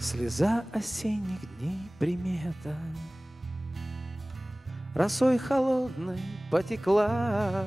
Слеза осенних дней примета. Росой холодной потекла.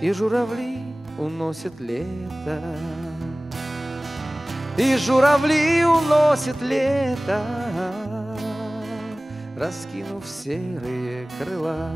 И журавли уносят лето. И журавли уносят лето Раскинув серые крыла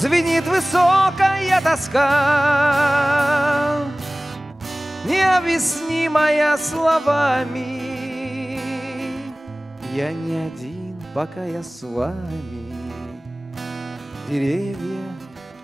Звенит высокая тоска. Необъяснимая словами. Я не один, пока я с вами. Деревья,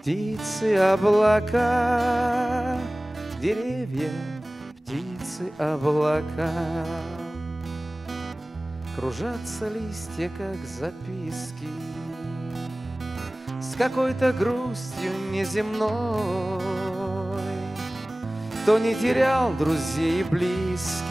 птицы, облака. Деревья, птицы, облака. Кружатся листья, как записки С какой-то грустью неземной Кто не терял друзей и близких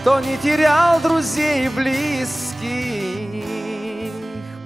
Кто не терял друзей и близких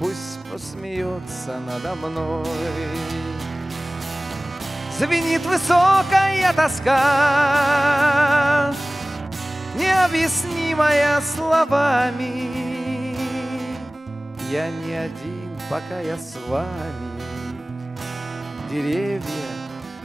Пусть посмеется надо мной Звенит высокая тоска необъяснимая словами. Я не один, пока я с вами. Деревья,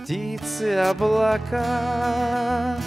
птицы, облака,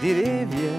деревья,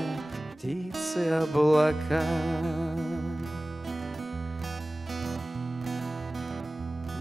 птицы, облака.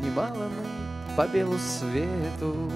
Немало мы по белу свету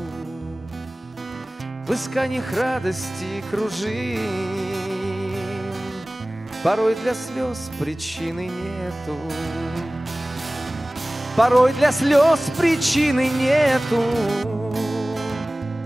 в исканиях радости кружим. Порой для слез причины нету. Порой для слез причины нету.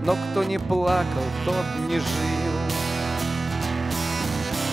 Но кто не плакал, тот не жил.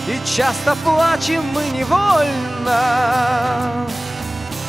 И часто плачем мы невольно,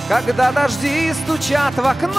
Когда дожди стучат в окно.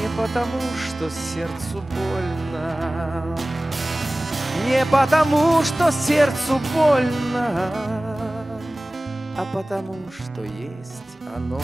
Не потому, что сердцу больно, не потому, что сердцу больно, а потому, что есть оно.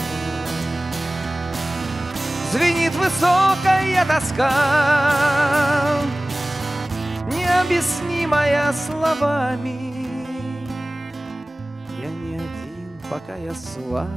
Звенит высокая тоска, необъяснимая словами. Я не один, пока я с вами.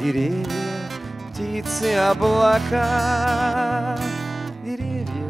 Деревья, птицы, облака, деревья,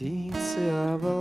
птицы, облака.